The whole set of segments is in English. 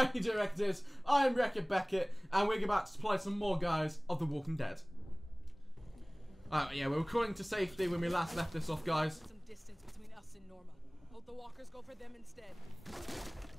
Hi Wreckateers, I'm Wreck-it Beckett, and we're about to play some more guys of The Walking Dead. Alright, yeah, we're recording to safety when we last left this off, guys. Some distance between us and Norma. Hope the walkers go for them instead.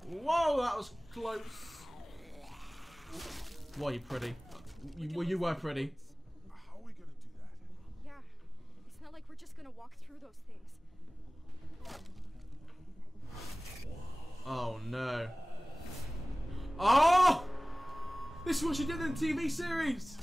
Whoa, that was close. Were you pretty? You, well, you were pretty. How are we gonna do that? Yeah, it's not like we're just gonna walk through those things. Oh no. Oh! This is what she did in the TV series!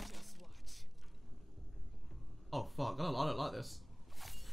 Oh fuck, I don't, I don't like this.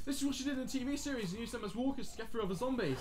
This is what she did in the TV series and used them as walkers to get through other zombies.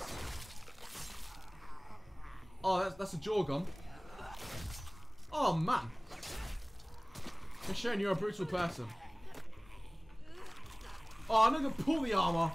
Oh, that's, that's a jaw gun. Oh man. Michonne, you're a brutal person. Oh, I'm gonna pull the armor.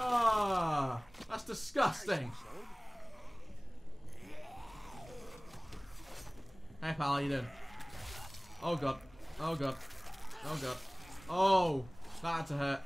Ah, that's disgusting. Hey pal, how you doing? Oh god. Oh god. Oh god. Oh, that had to hurt.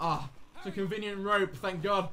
Ah, it's a convenient rope, thank god.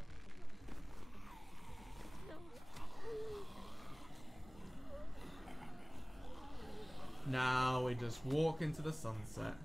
Now we just walk into the sunset.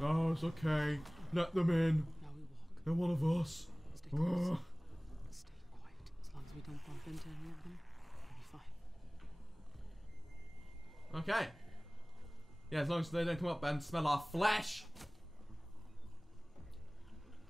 Oh, it's okay. Let them in. Now we walk. They're one of us. Stay close. Oh. Stay quiet. As long as we don't bump into any of them, we'll be fine. Okay. Yeah, as long as they don't come up and smell our flesh.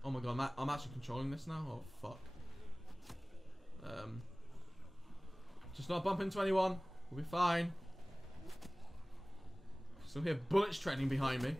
Oh my god, I'm, a- I'm actually controlling this now? Oh, fuck. Um. Just not bump into anyone. We'll be fine. Still hear bullets treading behind me.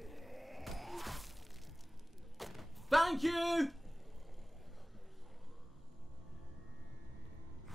Thank you!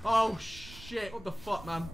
Oh, shit. What the fuck, man?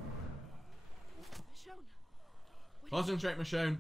Michonne, Concentrate, Michonne.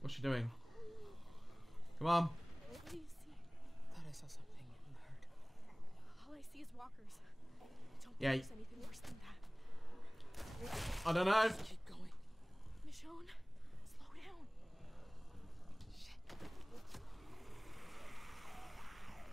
What's she doing? Come on. what do you see? Thought I saw something in the herd. All I see is walkers. I don't Yeah, anything worse than that. I don't know. Keep going. Michonne, slow down.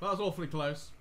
That was awfully close.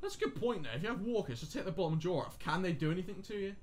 That's a good point, though. If you have walkers, just hit the bottom jaw off. Can they do anything to you?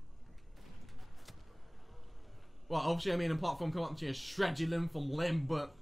Well, obviously, I mean, apart from come up to you, shred your limb from limb, but...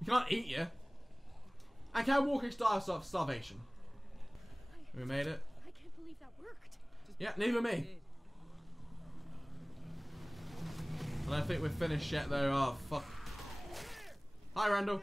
You can't eat you. And can walkers die of starvation? We made it. I can't believe that worked. Yeah, neither me. Did. I don't think we're finished yet, though. Oh, fuck. Hi, Randall.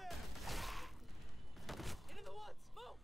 Into the woods. Move.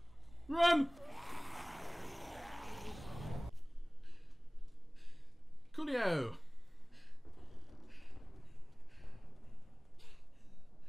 Run! Coolio.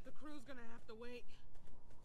The crew's gonna have to wait.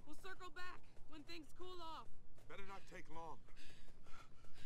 We'll circle back when things cool off. Better not take long.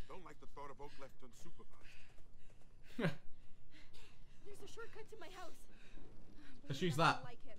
Don't like the thought of Oak left unsupervised. There's a shortcut to my house. Let's use that. Like him.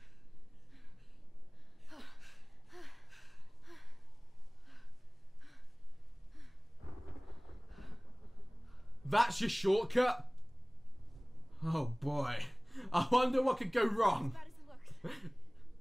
That's your shortcut? Oh boy. I wonder what could go wrong. bad as it looks.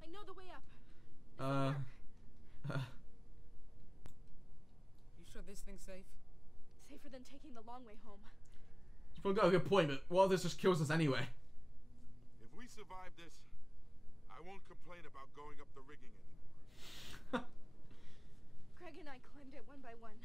I know the way up. Uh, You sure this thing's safe? Safer than taking the long way home. you've probably got a good point, but what if this just kills us anyway? If we survive this, I won't complain about going up the rigging anymore. Greg and I climbed it one by one.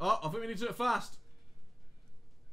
Oh, I think we need to do it fast.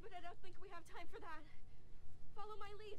But I don't think we have time for that. Follow my lead.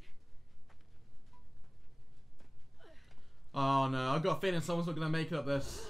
Oh no, I've got a feeling someone's not to make it up this.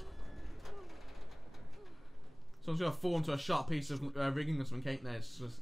Someone's to fall into a sharp piece of uh, rigging or something, ain't there? Just...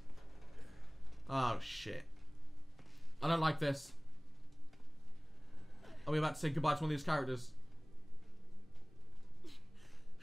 Oh shit. I don't like this. Are we about to say goodbye to one of these characters?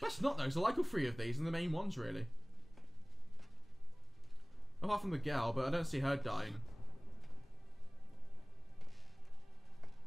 Best not though, so I like all three of these and the main ones really. Apart from the gal, but I don't see her dying.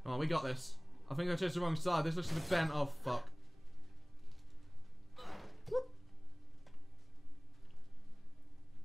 Oh, we got this. I think I chose the wrong side. This looks like a bent. Oh, fuck.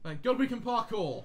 Thank God we can parkour.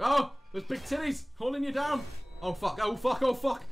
Oh, there's big titties holding you down. Oh fuck, oh fuck, oh fuck.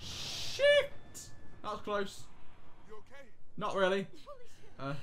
Shit! That was close. You okay? Not really. Holy shit. Uh,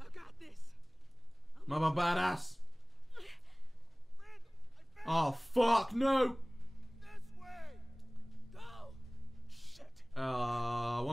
I've got this. Mama badass. Randall, I Oh fuck, no!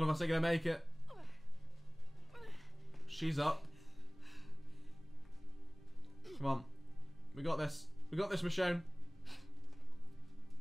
One of us gonna make it. She's up. Come on. We got this. We got this, Michonne.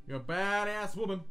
You're a badass woman.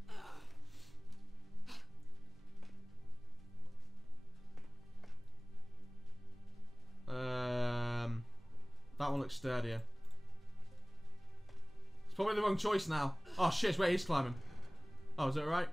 Um, that one looks sturdier. It's probably the wrong choice now. Oh shit, wait, he's climbing. Oh, is that right?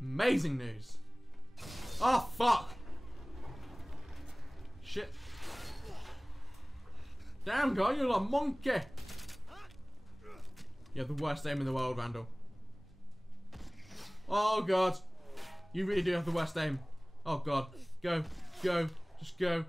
Amazing news. Oh, fuck. Shit. Damn, guy, you're a monkey. You have the worst aim in the world, Randall. Oh, God. You really do have the worst aim. Oh, God. Go. Go. Just go.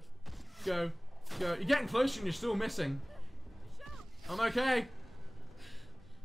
Go. Go. You're getting closer and you're still missing. I'm okay.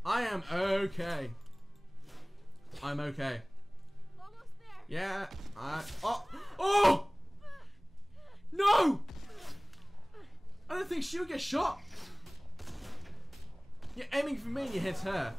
I am okay. I'm okay. Yeah, I. Oh! Oh! No! I don't think she'll get shot. You're aiming for me and you hit her.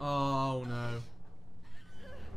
Oh no.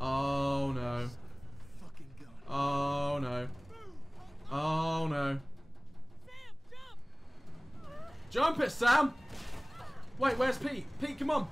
Oh no. Oh no. Oh no. Jump it, Sam! Wait, where's Pete? Pete, come on!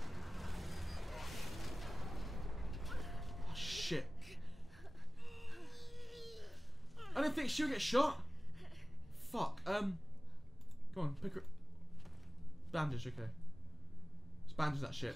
Oh, shit. I don't think she'll get shot. Fuck. Um. Come on, pick her. Bandage, okay. Let's bandage that shit.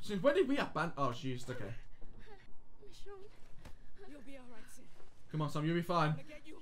Since when did we have band? Oh, she used. Okay. Michonne. You'll be all right, Sam. Come on, Sam. You'll be fine. You.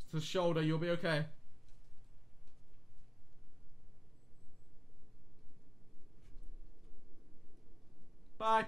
It's the shoulder. You'll be okay. Bye.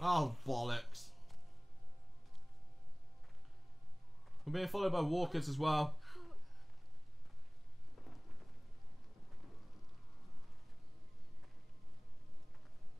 Oh, bollocks. We're being followed by walkers as well.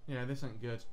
Yeah, this ain't good.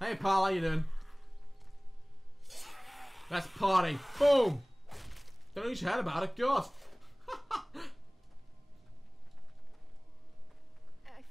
Hey, pal, how you doing? Let's party. Boom! Don't know what you heard about it. God. I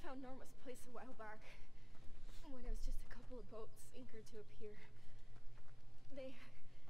found Norma's place a while back. When it was just a couple of boats anchored to a pier. They,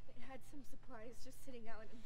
they had some supplies just sitting out and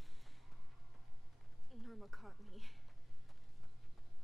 Norma caught me.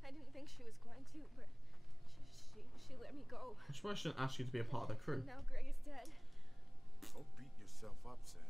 I didn't think she was going to, but she, she, she let me go. I suppose I shouldn't ask you to be a part of the crew. Now Greg is dead. Don't beat yourself up, Sam.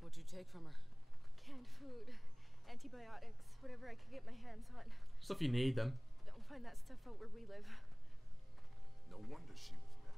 What'd you take from her? Canned food, antibiotics, whatever I could get my hands on. Stuff you need, then. Don't find that stuff out where we live. No wonder she was mad.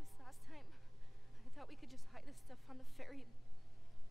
This last time, I thought we could just hide this stuff on the ferry.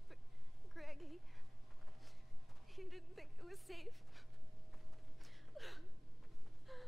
But Greg, he, he didn't think it was safe. I,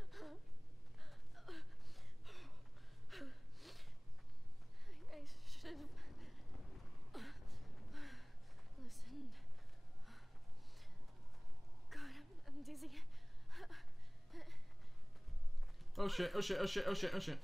I should have listened. God, I'm, I'm dizzy. Oh shit, oh shit, oh shit, oh shit, oh shit.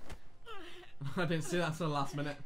I didn't see that until the last minute.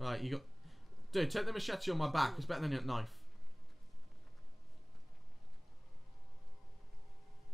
Right, you got. Dude, take the machete on my back. It's better than a knife.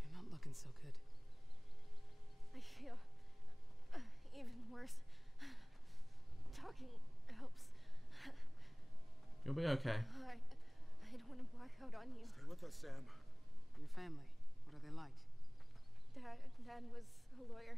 You're not looking so good. I feel uh, even worse. Talking helps. You'll be okay. I, I don't want to black out on you. Stay with us, Sam. Your family, what are they like? Dad, Dad was a lawyer,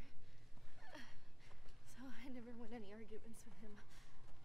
so I never won any arguments with him.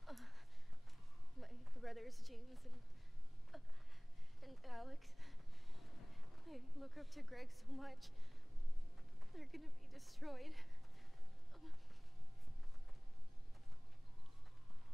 Uh, my brothers, James and uh, and Alex, they look up to Greg so much. They're gonna be destroyed.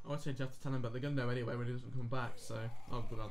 I would say you have to tell him, but they're gonna know anyway when he doesn't come back. So, oh good. on.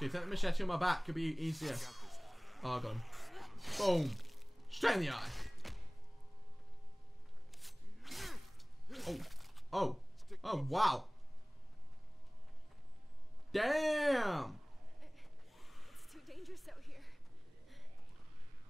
Dude, take the machete on my back. Could be easier. I. Oh, I got him. Boom. Straight in the eye. Oh. Oh. Oh, wow. Damn. It's too dangerous out here.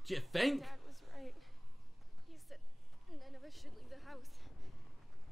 Do you think? Dad was right. He said none of us should leave the house.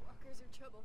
Walkers are trouble.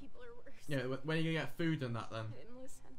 People are worse. Yeah, wh- when are you gonna get food and that then? I didn't listen.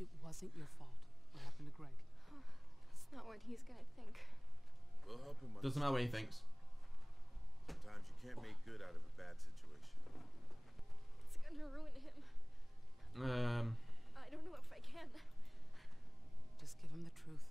It wasn't your fault. What happened to Greg? That's not what he's gonna think. We'll help him. Doesn't matter what he thinks. Sometimes you can't make good out of a bad situation. It's gonna ruin him. Um, I don't know if I can. Just give him the truth.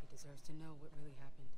He deserves to know what really happened.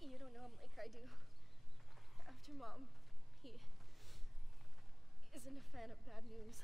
You don't know him like I do. After mom, he isn't a fan of bad news.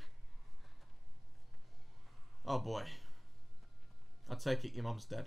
oh boy. I take it your mom's dead.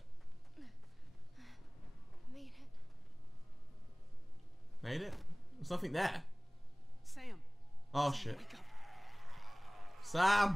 Made it. Made it? There's nothing there. Sam. Oh Sam, shit. Sam!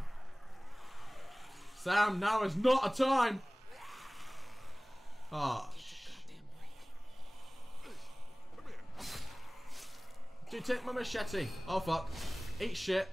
Sam, now is not a time! Oh, break. Dude, take my machete. Oh, fuck. Eat shit.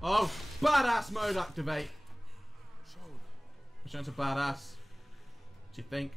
Oh, badass mode activate. Return to badass. What do you think?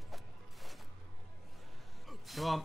Come on.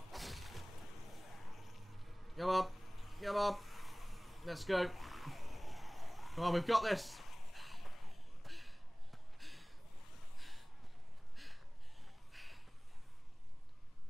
Come on. Come on. Let's go. Come on, we've got this.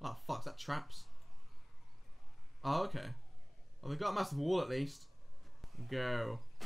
Oh, fuck, that traps? Oh, okay. Well, they've got a massive wall at least. Go.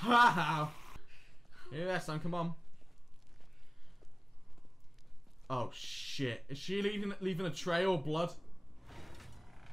Ha ha! Yeah, son, come on. Oh shit! Is she leaving leaving a trail of blood?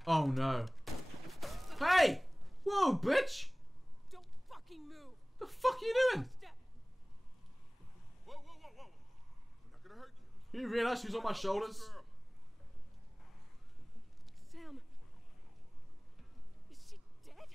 Oh no! Hey! Whoa, bitch! Don't fucking move. The fuck are you doing? Whoa, whoa, whoa, whoa! We're not gonna hurt you. You realize who's on my shoulders? Sam. Is she dead?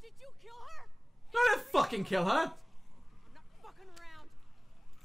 Did you kill her? No, don't fucking kill her! I'm not fucking around.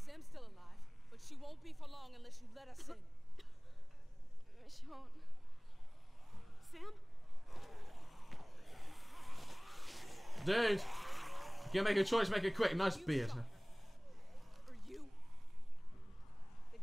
Sam's still alive, but she won't be for long unless you let us in. Michonne. Sam? Dude! You can make a choice, make it quick. Nice beard.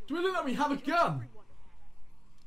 Do we look like we have a gun?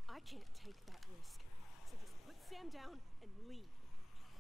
I can't take that risk. So just put Sam down and leave.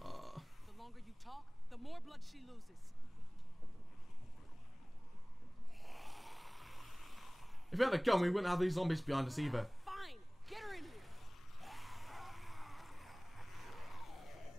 Uh, The longer you talk, the more blood she loses. if we had a gun, we wouldn't have these zombies behind us either. Fine. Get her in here.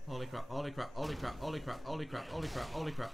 Holy crap, holy crap, holy crap, holy crap, holy crap, holy crap, holy crap.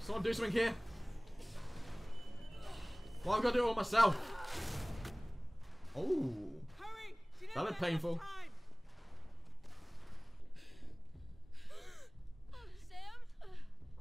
Someone do something here. Well, I've got to do it all myself. Oh. That looked painful.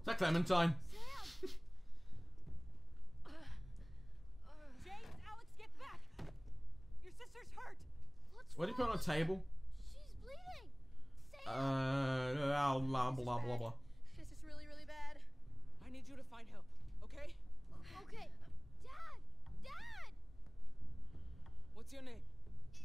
Is that Clementine? Sam! James, Alex, get back. Your sister's hurt. What's What do you put on a table? She's bleeding! Sam! Uh, blah, blah, blah, blah, blah. This is really, really bad. I need you to find help, okay? Okay. Dad! Dad! What's your name?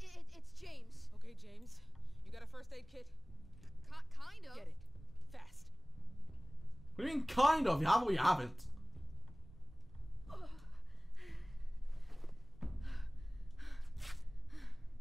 It, it's James. Okay, James. You got a first aid kit? Ki- kind of. Get it. Fast. What do you mean, kind of? You have or you haven't?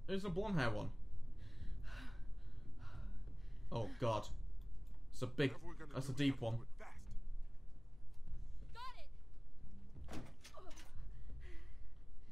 There's a blonde hair one. Oh god. It's a big, Whatever we're gonna that's a deep one. do it fast. Got it!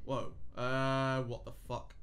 Whoa. Uh, what the fuck?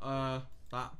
Uh, that.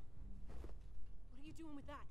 What are you doing with that?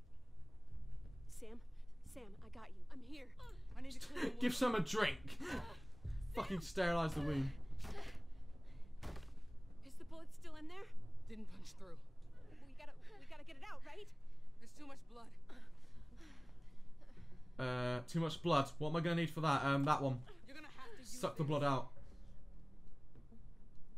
Sam? Sam, I got you. I'm here. I need to clean the Give wound. some a drink. Fucking sterilize the wound. Is the bullet still in there? Didn't punch through. We gotta, we gotta get it out, right? There's too much blood. Uh, too much blood. What am I gonna need for that? Um, that one. You're gonna have to use Suck the this. blood out.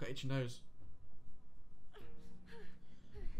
Got itchy nose.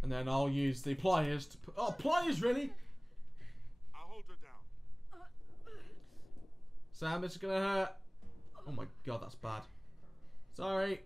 And then I'll use the pliers to put. Oh, pliers, really? I'll hold her down. Sam, this is gonna hurt. Oh my god, that's bad. Sorry.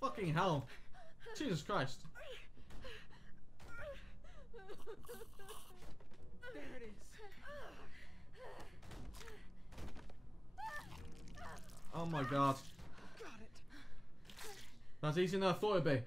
Fucking hell. Jesus Christ. There it is. Oh my god. Got it. That's easier than I thought it'd be.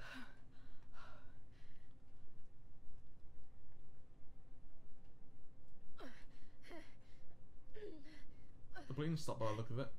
The bleeding stopped by the look of it.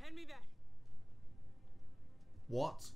Hand me that. What?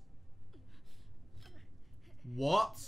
What?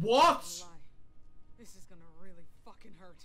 What? This is gonna really fucking hurt.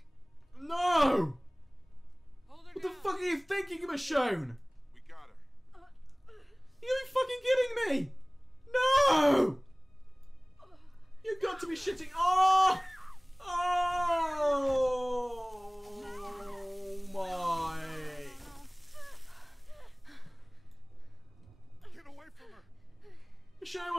No! Hold her What the fuck are you thinking, Michonne? We got her. You fucking kidding me? No! You got to be shitting. Oh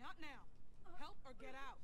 Not now. Help or get out.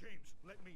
James, let me.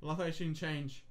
Well, I thought I shouldn't change.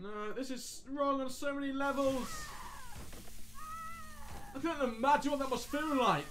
No, this is wrong on so many levels. I can't imagine what that must feel like.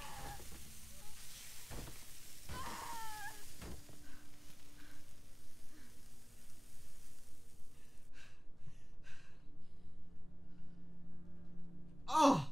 Oh!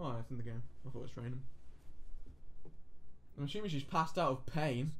Oh, it's in the game. I thought it was raining. I'm assuming she's passed out of pain.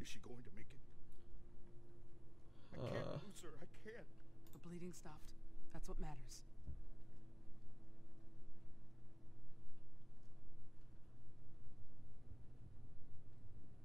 Is she going to make it? I can't Uh, lose her. I can't. The bleeding stopped. That's what matters.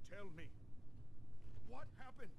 Tell me. What happened?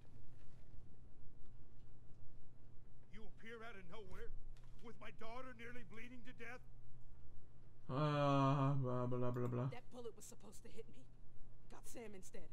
You appear out of nowhere with my daughter nearly bleeding to death? uh, blah, blah, blah, blah. That bullet was supposed to hit me. Got Sam instead.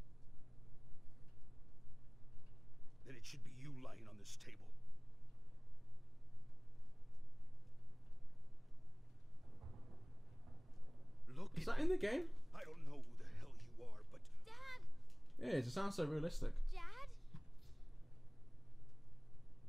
Then it should be you lying on this table. Look Is that in the game? I don't know who the hell you are, but Dad, It is. It sounds so realistic. Dad?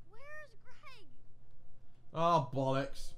Where's Greg? Oh, bollocks.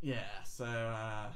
Yeah, so, uh...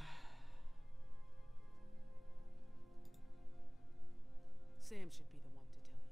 Sam should be the one to tell you.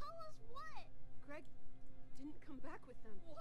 Tell us what? Greg didn't come back with them. What?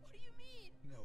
What do you mean? no.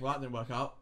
Well, that didn't work out.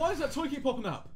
Why does that toy keep popping up?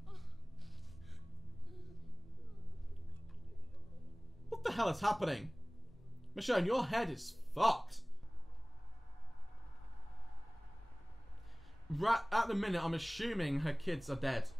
What the hell is happening? Michonne, your head is fucked. Right at the minute, I'm assuming her kids are dead.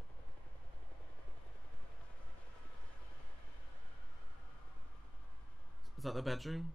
Is that the bedroom?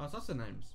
Oh, that's the names.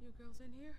You girls in here?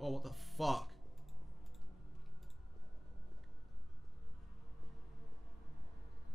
Oh, what the fuck?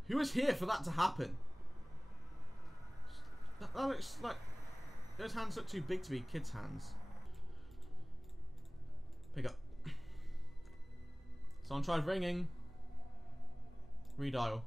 Who was here for that to happen? That, that looks like those hands look too big to be kids' hands. Pick up. Someone tried ringing. Redial.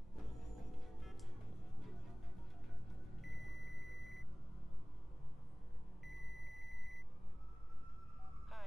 Hi,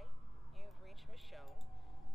you've reached Michonne.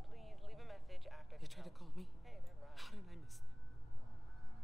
Please leave a message after they the tried to call me. Hey, they're right. How did I miss them?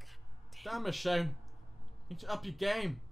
God damn. damn Michonne. Get up your game.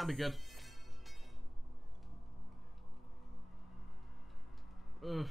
God. That can't be good. Ugh.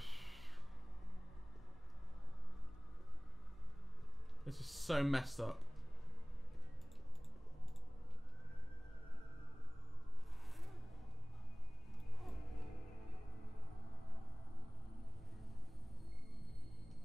This is so messed up.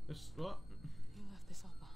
This what? You left this all behind.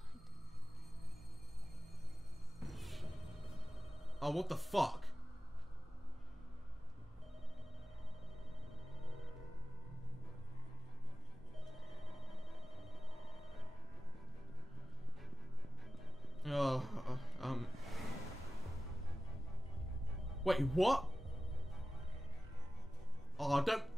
Oh, what the fuck?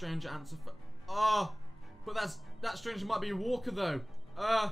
Go after stranger answer for. Oh, but that's that stranger might be a walker though. Uh,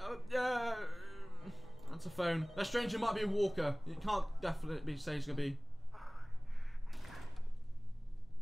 uh, yeah. a phone. That stranger might be a walker. It can't definitely say he's gonna be.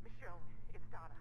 Michonne, it's Donna.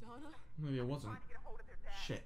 Donna? Maybe it wasn't. Trying to get a hold of their dad. Shit.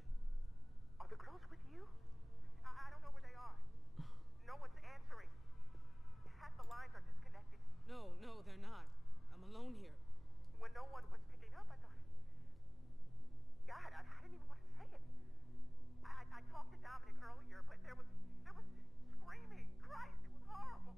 Are the girls with you? I, I don't know where they are. No one's answering. Half the lines are disconnected. No, no, they're not. I'm alone here. When no one was picking up, I thought, God, I, I didn't even want to say it. I, I, I talked to Dominic earlier, but there was there was screaming, Christ, it was horrible.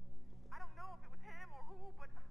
I don't know if it was him or who, but uh,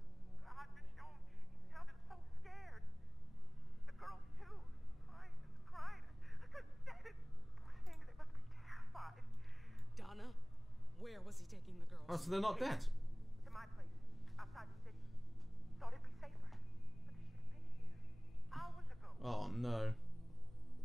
God, Michonne, he sounded so scared. The girls too, crying and crying. I couldn't stand it. Poor things, they must be terrified. Donna? Where was he taking the girls? Oh, so they're not dead. To my place, outside the city. Thought it'd be safer, but they should have been here hours ago. Oh no.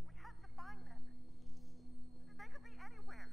We have to find them. They could be anywhere.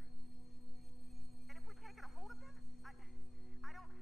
And if we can't get a hold of them, I, I don't.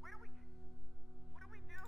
Where do we? What do we do?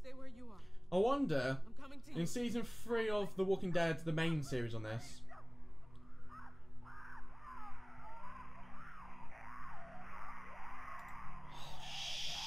Stay where you are. I wonder I'm coming to you. in season three of The Walking Dead, the main series on this.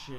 Shit.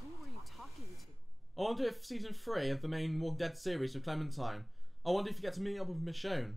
Who were you talking to? I wonder if season three of the main Walking Dead series with Clementine. I wonder if you get to meet up with Michonne.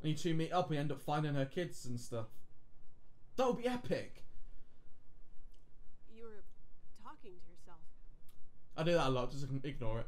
And you two meet up and end up finding her kids and stuff. That would be epic. You were talking to yourself. I do that a lot, just ignore it.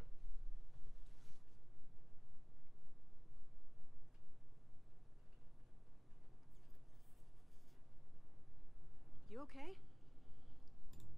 You okay?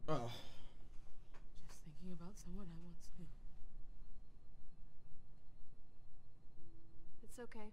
Oh. Just thinking about someone I once knew. It's okay.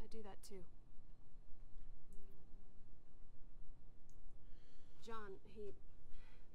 I do that too. John, he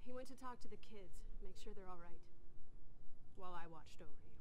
he went to talk to the kids, make sure they're all right. While I watched over you.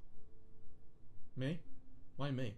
Me? Why me?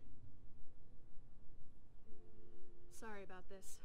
Sorry about this.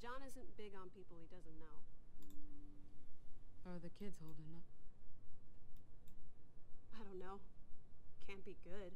John isn't big on people he doesn't know. Are the kids holding up? I don't know. Can't be good.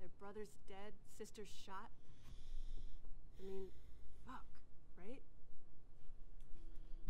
Their brother's dead, sister's shot. I mean, fuck, right?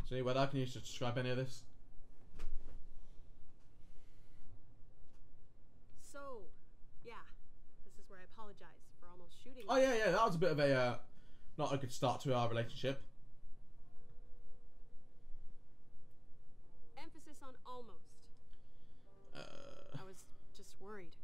So, I can use to describe any of this? So, yeah, this is where I apologize for almost shooting. Oh yeah, yeah, that was a bit of a uh, not a good start to our relationship. Emphasis on almost. Uh, I was just worried.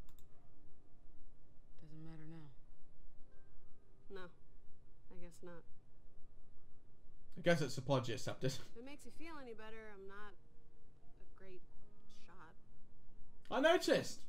Doesn't matter now. No, I guess not. I guess it's apology accepted. If it makes you feel any better, I'm not a great shot. I noticed.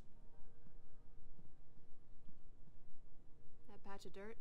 That patch of dirt,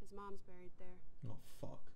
his mom's buried there. Oh fuck.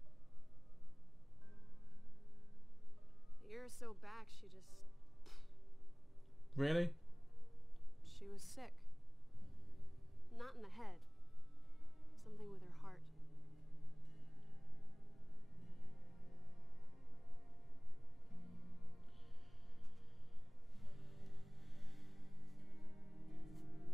A year or so back, she just. Really? She was sick. Not in the head. Something with her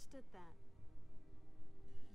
understood that.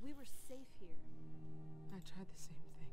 We were safe here. I tried the same thing.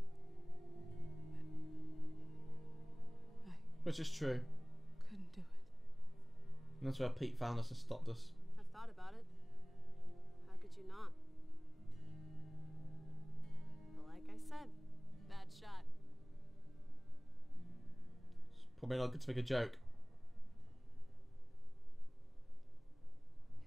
But I Which is true. couldn't do it. And that's where Pete found us and stopped us. I've thought about it. How could you not? But like I said, bad shot. It's probably not good to make a joke.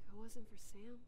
If it wasn't for Sam,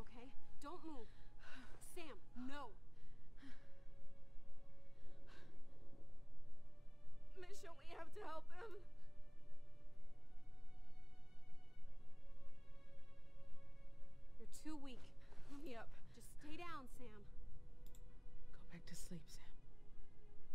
okay? Don't move. Sam, no. Misha, we have to help him. You're too weak. Let me up. Just stay down, Sam. Go back to sleep, Sam.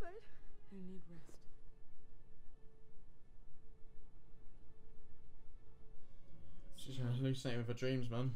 But You need rest. She's hallucinating with her dreams, man.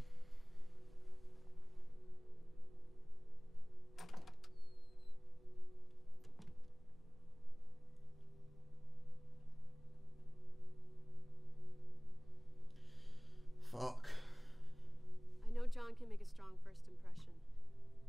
Can make a strong first impression,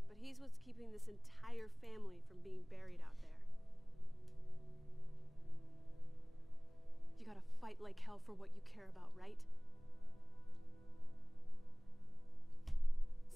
but he's what's keeping this entire family from being buried out there. You gotta fight like hell for what you care about, right?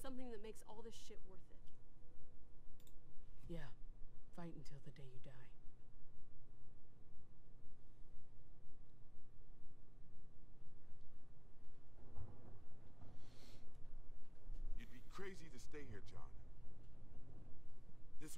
Something that makes all this shit worth it. Yeah. Fight until the day you die. You'd be crazy to stay here, John.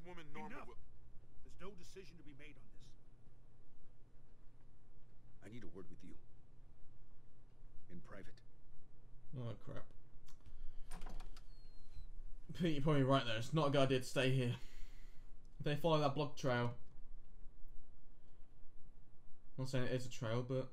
This woman Norma Enough. will... There's no decision to be made on this. I need a word with you. In private. Oh crap. Pete, you're probably right there. It's not a good idea to stay here. If they follow that blood trail. I'm not saying it is a trail, but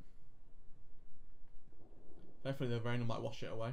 hopefully the rain might wash it away.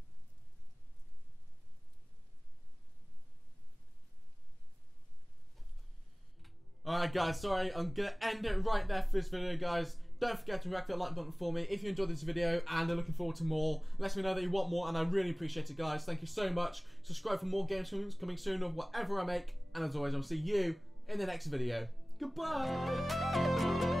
Guys, sorry, I'm gonna end it right there for this video guys. Don't forget to whack that like button for me if you enjoyed this video and are looking forward to more. Let me know that you want more and I really appreciate it guys. Thank you so much. Subscribe for more games coming soon of whatever I make. And as always, I'll see you in the next video. Goodbye!